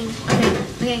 talking. Okay, okay.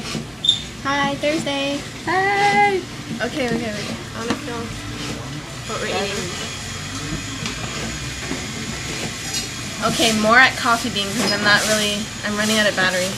Hi, Thursday. Hey! Okay, okay, okay. I wanna film what we're eating. Okay, more at Coffee Bean because I'm not really, I'm running out of battery.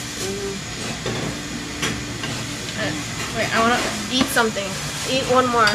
Uh, wait, I wanna eat something. Eat one more.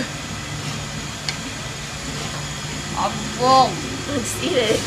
I'm full. Let's eat it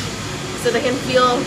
so they can feel.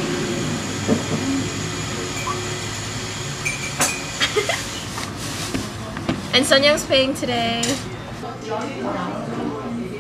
And Sun Young's paying today.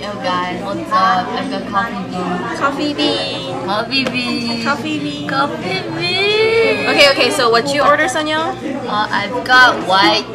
Yo guys, what's up? I've got coffee bean. Coffee Bean. Coffee bean. Coffee Bean. Coffee bean. Okay, okay. So what you order, Sun Uh, I've got white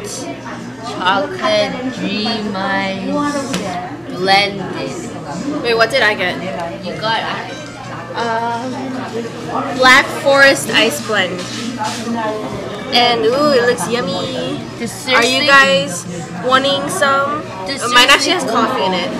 chocolate dream ice blended. Wait, what did I get? You got Um, Black Forest Ice Blend. And ooh, it looks yummy. Are you guys wanting some? Mine actually has coffee in it.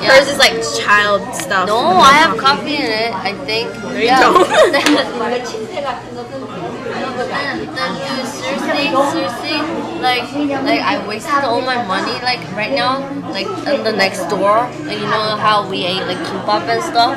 Yeah. Hers is like child stuff. No, I have coffee in it. I think. There you Dude, seriously, seriously, like, like I wasted all my money, like right now, like in the next door, and you know how we ate like kimbap and stuff.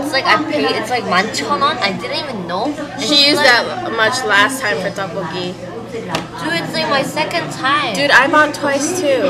It's like I paid, it's like manchonon. I didn't even know. And She used like, that much last time for tteokbokki. Dude, it's like my second time. Dude, I bought twice too.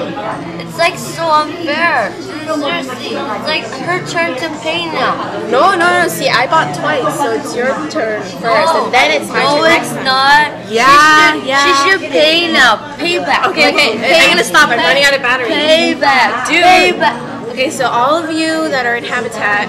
it's like so unfair. Seriously, it's like her turn to pay now. No, no, no. See, I bought twice, so it's your turn first, and then it's my no, turn. it's not. Yeah, she should, yeah. She should pay now. Payback. Okay, Like, okay. pay- I'm gonna stop. I'm running out of battery. Payback. Dude. Payback. Okay, so all of you that are in Habitat,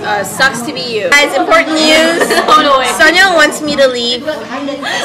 uh, sucks to be you. Guys, important news. Sonia wants me to leave.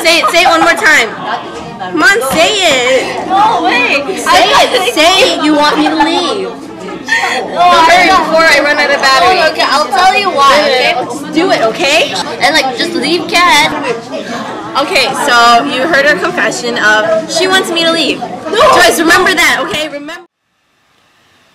Say it. Say it one more time. Come on, say it. No, wait. Say it. Say you want me to leave. No, Hurry I before I run out of battery. Okay, I'll tell you why, okay? Let's do it, okay? And like, just leave Cat. Okay, so you heard her confession of she wants me to leave. No, Joyce, remember that, okay? Remember.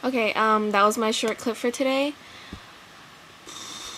Okay, um, that was my short clip for today.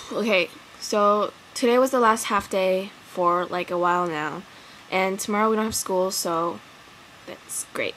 Okay, so today was the last half day for like a while now, and tomorrow we don't have school, so that's great.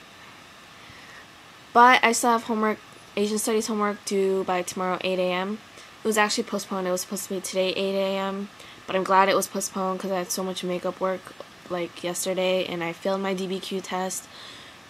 But I still have homework, Asian Studies homework due by tomorrow 8 a.m. It was actually postponed. It was supposed to be today 8 a.m. But I'm glad it was postponed because I had so much makeup work like yesterday and I failed my DBQ test.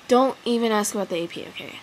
Don't even ask about the AP, okay?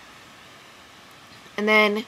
And then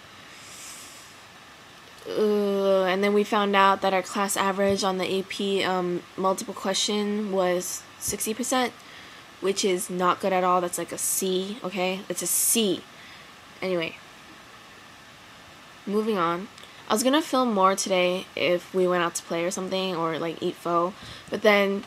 and then we found out that our class average on the AP um, multiple question was 60%, which is not good at all. That's like a C, okay? It's a C. Anyway, moving on. I was gonna film more today if we went out to play or something or like eat pho, but then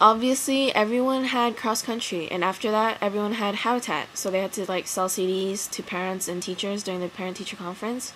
obviously everyone had cross country and after that everyone had habitat so they had to like sell CDs to parents and teachers during the parent teacher conference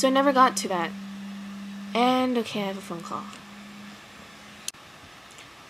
so I never got to that. And okay I have a phone call.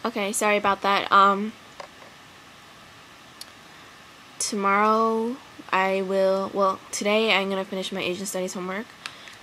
Okay sorry about that. Um tomorrow I will well today I'm gonna finish my Asian studies homework.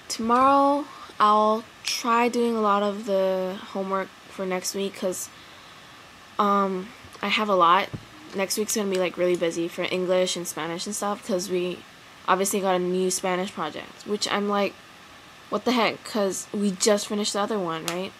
Tomorrow I'll try doing a lot of the homework for next week because um, I have a lot. Next week's gonna be like really busy for English and Spanish and stuff because we obviously got a new Spanish project, which I'm like, what the heck? Because we just finished the other one, right?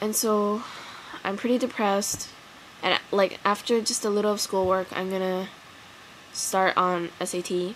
And so I'm pretty depressed. And like after just a little of schoolwork, I'm gonna start on SAT.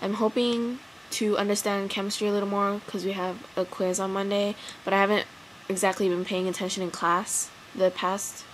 I'm hoping to understand chemistry a little more because we have a quiz on Monday, but I haven't exactly been paying attention in class the past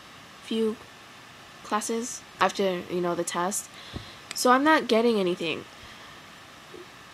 few classes after, you know, the test. So I'm not getting anything.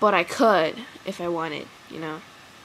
But I could if I wanted, you know.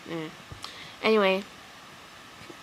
Eh. Anyway,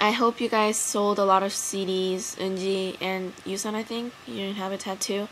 I hope you guys sold a lot of CDs, Unji and Yusan, I think. You're in Habitat too.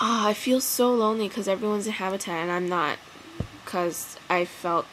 Ah, I feel so lonely because everyone's in Habitat and I'm not. Because I felt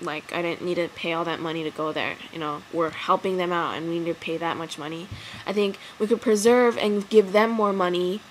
like I didn't need to pay all that money to go there. You know, we're helping them out and we need to pay that much money. I think we could preserve and give them more money,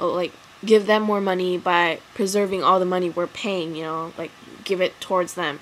like give them more money by preserving all the money we're paying. You know, like give it towards them.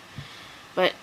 But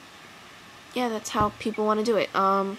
yeah, that's how people want to do it. Um.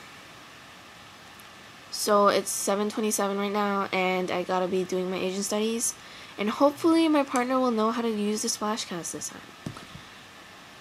So it's 7:27 right now, and I gotta be doing my Asian studies, and hopefully my partner will know how to use the Splashcast this time.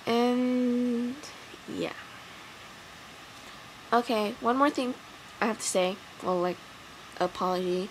And yeah. Okay, one more thing I have to say. Well, like, apology.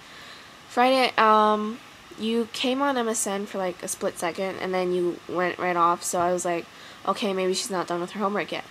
Friday, um, you came on MSN for like a split second, and then you went right off. So I was like, okay, maybe she's not done with her homework yet.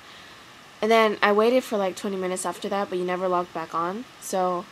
And then I waited for like 20 minutes after that, but you never logged back on. So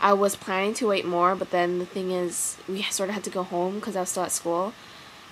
I was planning to wait more, but then the thing is, we sort of had to go home because I was still at school.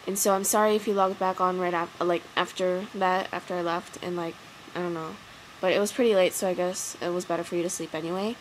And so I'm sorry if you logged back on right after, like after that, after I left, and like I don't know, but it was pretty late, so I guess it was better for you to sleep anyway.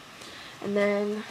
And then,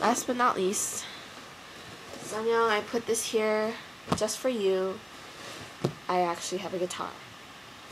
last but not least, Sonia, I put this here just for you. I actually have a guitar.